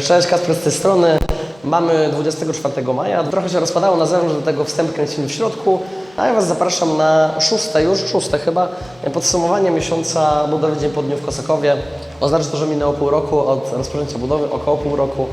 Cześć, Kasper z tej strony. Mamy 24 maja. Trochę się rozpadało na zewnątrz, do tego wstęp kręcimy w środku. A ja Was zapraszam na szóste już, szóste chyba, podsumowanie miesiąca budowy Dzień po dniu w Kosakowie. Oznacza to, że minęło pół roku od rozpoczęcia budowy, około pół roku.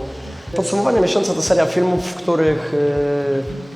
Podsumowanie miesiąca to seria filmów, w których yy,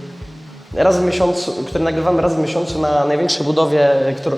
raz w miesiącu, który nagrywamy raz w miesiącu na największej budowie,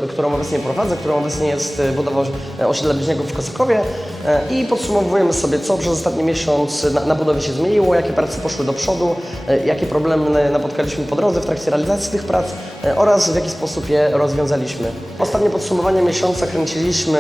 którą, obecnie prowadzę, którą obecnie jest e, budowa osi- osiedla bliźniaków w Kosakowie E, i podsumowujemy sobie, co przez ostatni miesiąc na, na budowie się zmieniło, jakie prace poszły do przodu, e, jakie problemy napotkaliśmy po drodze w trakcie realizacji tych prac e, oraz w jaki sposób je rozwiązaliśmy. Ostatnie podsumowanie miesiąca kręciliśmy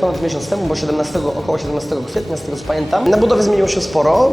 ponad miesiąc temu, bo 17, około 17 kwietnia, z tego co pamiętam. Na budowie zmieniło się sporo,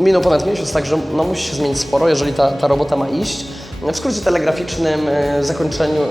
minął ponad miesiąc, także no, musi się zmienić sporo, jeżeli ta, ta robota ma iść. W skrócie telegraficznym e,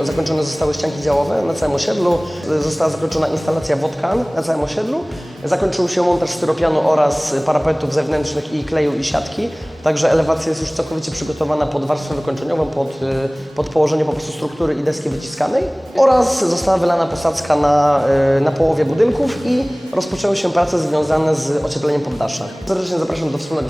zakończone zostały ścianki działowe na całym osiedlu, została zakończona instalacja wodkan na całym osiedlu, zakończył się montaż styropianu oraz parapetów zewnętrznych i kleju i siatki, także elewacja jest już całkowicie przygotowana pod warstwę wykończeniową, pod, e, pod położenie po prostu struktury i deski wyciskanej. Oraz została wylana posadzka na, e, na połowie budynków i rozpoczęły się prace związane z ociepleniem poddasza. Serdecznie zapraszam do wspólnego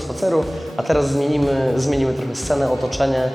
spaceru, a teraz zmienimy, zmienimy trochę scenę, otoczenie,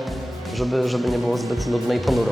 żeby, żeby nie było zbyt nudno i ponuro.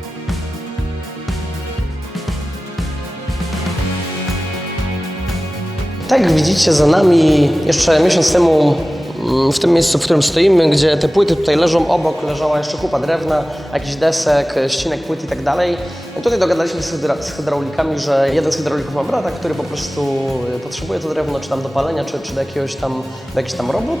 Tak widzicie za nami, jeszcze miesiąc temu mm, w tym miejscu, w którym stoimy, gdzie te płyty tutaj leżą, obok leżała jeszcze kupa drewna, jakiś desek, ścinek płyt i tak dalej. Tutaj dogadaliśmy hydra z hydraulikami, że jeden z hydraulików ma brata, który po prostu potrzebuje to drewno, czy tam do palenia, czy, czy do jakiegoś tam, do jakichś tam robót.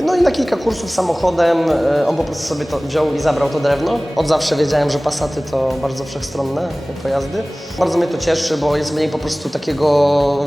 No i na kilka kursów samochodem e, on po prostu sobie to wziął i zabrał to drewno. Od zawsze wiedziałem, że Passaty to bardzo wszechstronne pojazdy. Bardzo mnie to cieszy, bo jest mniej po prostu takiego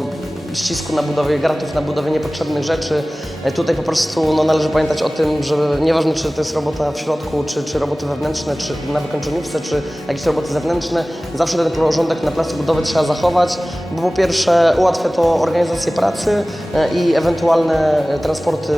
ścisku na budowie, gratów na budowie niepotrzebnych rzeczy. E, Tutaj po prostu no, należy pamiętać o tym, że nieważne czy to jest robota w środku, czy, czy roboty wewnętrzne, czy na wykończeniówce, czy jakieś roboty zewnętrzne, zawsze ten porządek na placu budowy trzeba zachować, bo po pierwsze ułatwia to organizację pracy e, i ewentualne e, transporty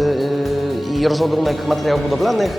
i rozładunek materiałów budowlanych,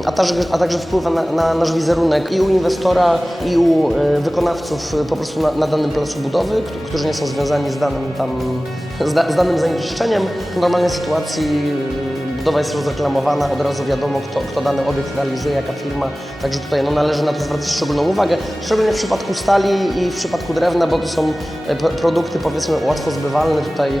a także, a także wpływa na, na nasz wizerunek i u inwestora, i u y, wykonawców y, po prostu na, na danym placu budowy, którzy nie są związani z danym tam, z, da, z danym zanieczyszczeniem. W normalnej sytuacji y, budowa jest rozreklamowana, od razu wiadomo, kto, kto dany obiekt realizuje, jaka firma, także tutaj no, należy na to zwracać szczególną uwagę, szczególnie w przypadku stali i w przypadku drewna, bo to są e, produkty powiedzmy łatwo zbywalne, tutaj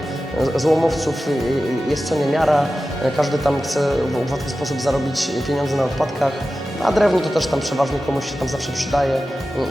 e, złomowców y, jest co niemiara, E, każdy tam chce w łatwy sposób zarobić pieniądze na odpadkach, a drewno to też tam przeważnie komuś się tam zawsze przydaje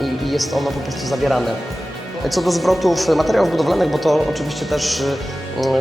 i, i jest ono po prostu zabierane. Co do zwrotów materiałów budowlanych, bo to oczywiście też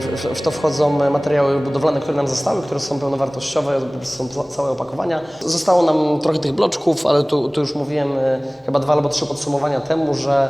w, w- to wchodzą materiały budowlane, które nam zostały, które są pełnowartościowe, są ca- całe opakowania. Zostało nam trochę tych bloczków, ale tu, tu już mówiłem y, chyba dwa albo trzy podsumowania temu, że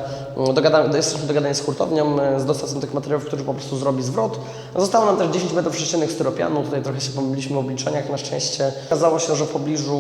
y, dogada, jesteśmy dogadani z hurtownią, y, z dostawcą tych materiałów, który po prostu zrobi zwrot. Zostało nam też 10 metrów sześciennych styropianu, tutaj trochę się pomyliliśmy w obliczeniach na szczęście. Okazało się, że w pobliżu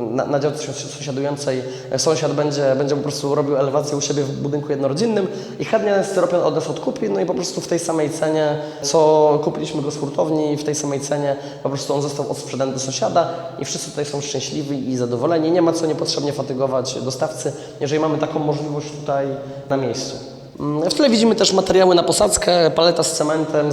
y, na, na działce sąsi- sąsiadującej sąsiad będzie, będzie po prostu robił elewację u siebie w budynku jednorodzinnym i chętnie ten styropian od nas odkupi, no i po prostu w tej samej cenie, co kupiliśmy go z hurtowni, w tej samej cenie po prostu on został odsprzedany do sąsiada i wszyscy tutaj są szczęśliwi i zadowoleni. Nie ma co niepotrzebnie fatygować dostawcy, jeżeli mamy taką możliwość tutaj na miejscu. Mm, W tle widzimy też materiały na posadzkę, paleta z cementem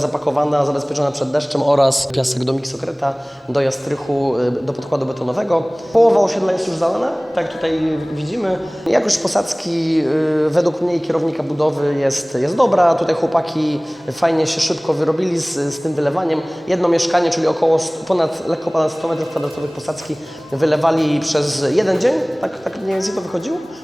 zapakowana, zabezpieczona przed deszczem oraz piasek do miksokreta, dojazd strychu y, do podkładu betonowego. Połowa osiedla jest już zalana, tak tutaj widzimy. Jakość posadzki y, według mnie i kierownika budowy jest, jest dobra. Tutaj chłopaki fajnie się szybko wyrobili z, z tym wylewaniem. Jedno mieszkanie, czyli około ponad, lekko ponad 100 m2 posadzki wylewali przez jeden dzień, tak, tak mniej więcej to wychodziło.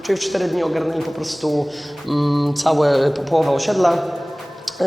Czyli w 4 dni ogarnęli po prostu mm, całe po, połowę osiedla.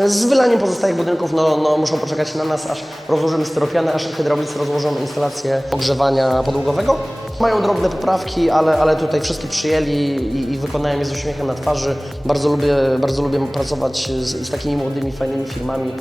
Z wylaniem pozostałych budynków no, no, muszą poczekać na nas, aż rozłożymy styropiany, aż hydraulicy rozłożą instalację ogrzewania podłogowego. Mają drobne poprawki, ale, ale tutaj wszystkie przyjęli i, i wykonają je z uśmiechem na twarzy. Bardzo lubię, bardzo lubię pracować z, z takimi młodymi, fajnymi firmami,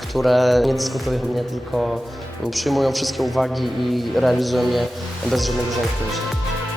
które nie dyskutują mnie, tylko przyjmują wszystkie uwagi i realizują je bez żadnego zająknięcia.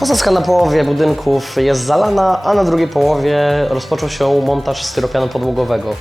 Posadzka na połowie budynków jest zalana, a na drugiej połowie rozpoczął się montaż styropianu podłogowego.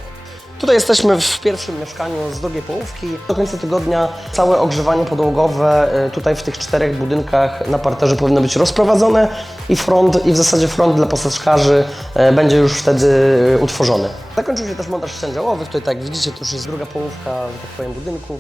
Tutaj jesteśmy w pierwszym mieszkaniu z drugiej połówki. Do końca tygodnia całe ogrzewanie podłogowe y, tutaj w tych czterech budynkach na parterze powinno być rozprowadzone i front, i w zasadzie front dla posadzkarzy y, będzie już wtedy y, utworzony. Zakończył się też montaż ścian. Tutaj tak jak widzicie, to już jest druga połówka, że tak powiem, budynku.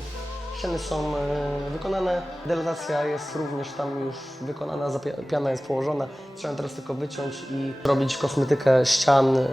Ściany są e, wykonane, delatacja jest również tam już wykonana, piana jest położona. Trzeba teraz tylko wyciąć i robić kosmetykę ścian e,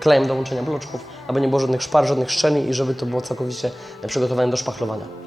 klejem do łączenia bloczków, aby nie było żadnych szpar, żadnych szczelin i żeby to było całkowicie przygotowane do szpachlowania.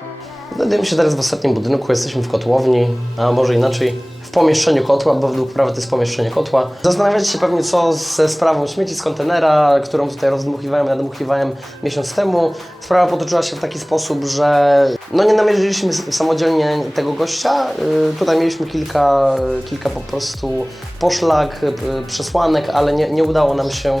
Znajdujemy się teraz w ostatnim budynku, jesteśmy w kotłowni, a może inaczej w pomieszczeniu kotła, bo według prawa to jest pomieszczenie kotła. Zastanawiacie się pewnie co ze sprawą śmieci z kontenera, którą tutaj rozdmuchiwałem, nadmuchiwałem miesiąc temu. Sprawa potoczyła się w taki sposób, że no nie namierzyliśmy samodzielnie tego gościa. Y, Tutaj mieliśmy kilka, kilka po prostu poszlak, y, przesłanek, ale nie, nie udało nam się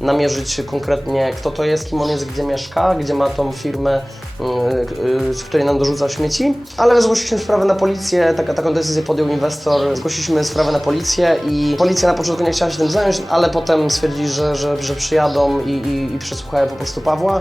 namierzyć konkretnie kto to jest, kim on jest, gdzie mieszka, gdzie ma tą firmę, z której nam dorzuca śmieci. Ale zgłosiliśmy sprawę na policję, taka, taką decyzję podjął inwestor. Zgłosiliśmy sprawę na policję i policja na początku nie chciała się tym zająć, ale potem stwierdzili, że, że, że przyjadą i, i, i przesłuchają po prostu Pawła.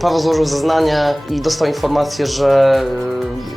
Paweł złożył zeznanie i dostał informację, że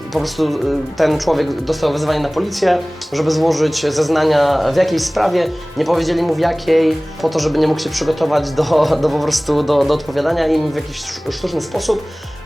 y, po prostu ten człowiek dostał wezwanie na policję, żeby złożyć zeznania w jakiejś sprawie. Nie powiedzieli mu w jakiej, po to, żeby nie mógł się przygotować do, do po prostu do, do odpowiadania im w jakiś sz- sztuczny sposób.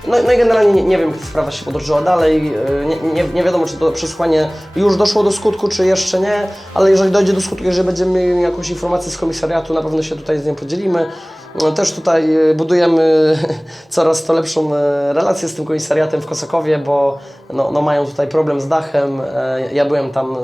No, no i generalnie nie, nie wiem, jak sprawa się potoczyła dalej. Y, Nie, nie, nie wiadomo, czy to przesłuchanie już doszło do skutku, czy jeszcze nie, ale jeżeli dojdzie do skutku, jeżeli będziemy mieli jakąś informację z komisariatu, na pewno się tutaj z nią podzielimy. No, Też tutaj y, budujemy coraz to lepszą e, relację z tym komisariatem w Kosakowie, bo no, no mają tutaj problem z dachem. E, Ja byłem tam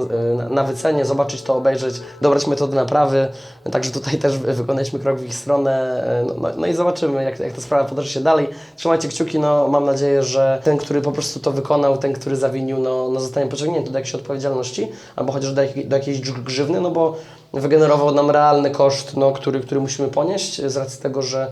e, na- wycenie, zobaczyć to, obejrzeć, dobrać metody naprawy. Także tutaj też wy- wykonaliśmy krok w ich stronę. E, No, no, no i zobaczymy, jak, jak ta sprawa potoczy się dalej. Trzymajcie kciuki, no mam nadzieję, że ten, który po prostu to wykonał, ten, który zawinił, no, no zostanie pociągnięty do jakiejś odpowiedzialności, albo chociaż do, jakiej, do jakiejś grz- grzywny, no bo wygenerował nam realny koszt, no, który, który musimy ponieść z racji tego, że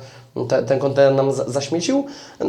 te, ten kontener nam za, zaśmiecił.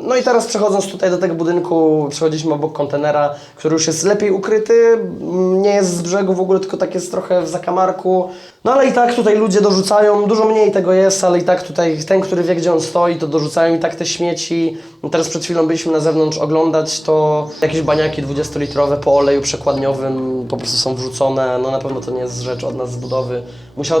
No i teraz przechodząc tutaj do tego budynku, przechodziliśmy obok kontenera, który już jest lepiej ukryty, mm, nie jest z brzegu w ogóle, tylko tak jest trochę w zakamarku. No ale i tak tutaj ludzie dorzucają, dużo mniej tego jest, ale i tak tutaj ten, który wie gdzie on stoi, to dorzucają i tak te śmieci. Teraz przed chwilą byliśmy na zewnątrz oglądać, to jakieś baniaki 20-litrowe po oleju przekładniowym po prostu są wrzucone. No na pewno to nie jest rzecz od nas z budowy. Musiało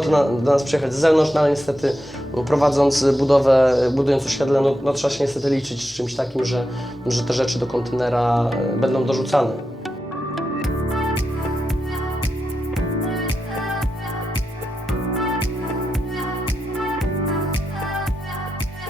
to na, do nas przyjechać z zewnątrz, no ale niestety no, prowadząc budowę, budując osiedle, no, no trzeba się niestety liczyć z czymś takim, że, że te rzeczy do kontenera e, będą dorzucane.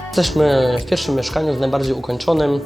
Jesteśmy w pierwszym mieszkaniu, w najbardziej ukończonym.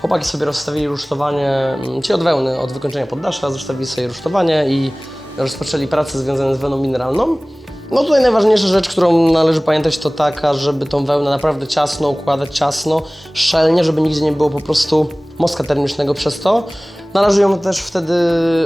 Chłopaki sobie rozstawili rusztowanie, mm, ci od wełny, od wykończenia poddasza, zostawili sobie rusztowanie i rozpoczęli pracę związane z wełną mineralną. No tutaj najważniejsza rzecz, którą należy pamiętać to taka, żeby tą wełnę naprawdę ciasno układać, ciasno, szczelnie, żeby nigdzie nie było po prostu mostka termicznego przez to. Należy ją też wtedy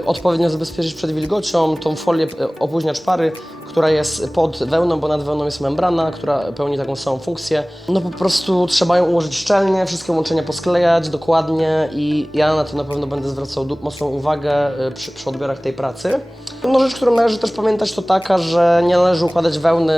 odpowiednio zabezpieczyć przed wilgocią, tą folię e, opóźniacz pary, która jest pod wełną, bo nad wełną jest membrana, która pełni taką samą funkcję. No po prostu trzeba ją ułożyć szczelnie, wszystkie łączenia posklejać dokładnie i ja na to na pewno będę zwracał mocną uwagę e, przy, przy odbiorach tej pracy. No rzecz, którą należy też pamiętać to taka, że nie należy układać wełny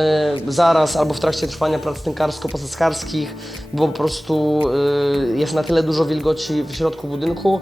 zaraz albo w trakcie trwania prac tynkarsko-posadzkarskich, bo po prostu y, jest na tyle dużo wilgoci w środku budynku,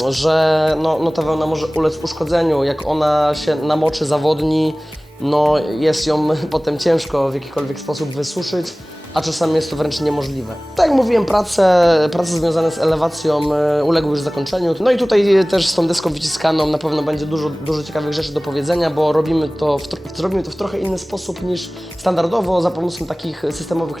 że no, no ta wełna może ulec uszkodzeniu. Jak ona się namoczy, zawodni, no jest ją potem ciężko w jakikolwiek sposób wysuszyć, a czasami jest to wręcz niemożliwe. Tak jak mówiłem, prace, prace związane z elewacją e, uległy już zakończeniu. No i tutaj też z tą deską wyciskaną na pewno będzie dużo, dużo ciekawych rzeczy do powiedzenia, bo robimy to, w, robimy to w trochę inny sposób niż standardowo za pomocą takich systemowych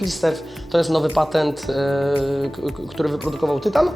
listew. To jest nowy patent, e, który wyprodukował Tytan.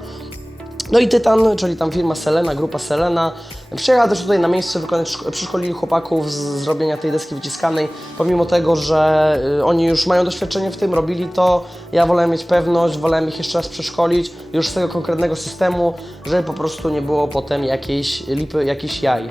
No i Tytan, czyli tam firma Selena, grupa Selena, przyjechała też tutaj na miejsce, wykonać, szko- przeszkolili chłopaków z zrobienia tej deski wyciskanej. Pomimo tego, że y, oni już mają doświadczenie w tym, robili to, ja wolałem mieć pewność, wolałem ich jeszcze raz przeszkolić już z tego konkretnego systemu, żeby po prostu nie było potem jakiejś lipy, jakichś jaj.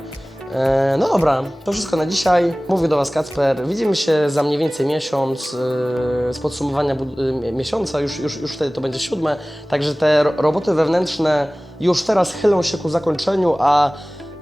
E, No dobra, to wszystko na dzisiaj. Mówił do Was Kacper. Widzimy się za mniej więcej miesiąc e, z podsumowania e, miesiąca, już, już, już wtedy to będzie siódme. Także te ro- roboty wewnętrzne już teraz chylą się ku zakończeniu, a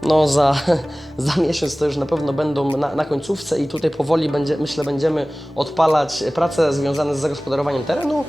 no za, za miesiąc to już na pewno będą na, na końcówce i tutaj powoli będzie, myślę będziemy odpalać prace związane z zagospodarowaniem terenu.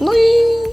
No i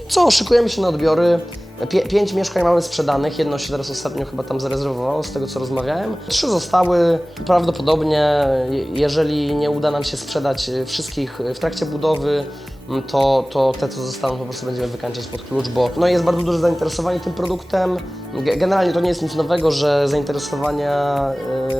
co, szykujemy się na odbiory. Pię, pięć mieszkań mamy sprzedanych, jedno się teraz ostatnio chyba tam zarezerwowało, z tego co rozmawiałem. Trzy zostały, prawdopodobnie je- jeżeli nie uda nam się sprzedać y, wszystkich w trakcie budowy, m, to, to te co zostaną po prostu będziemy wykańczać pod klucz, bo no jest bardzo duże zainteresowanie tym produktem. Ge- Generalnie to nie jest nic nowego, że zainteresowania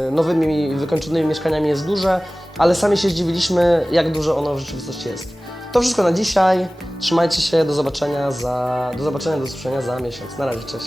y, nowymi wykończonymi mieszkaniami jest duże, ale sami się zdziwiliśmy jak duże ono w rzeczywistości jest. To wszystko na dzisiaj. Trzymajcie się, do zobaczenia za, do zobaczenia, do usłyszenia za miesiąc. Na razie, cześć.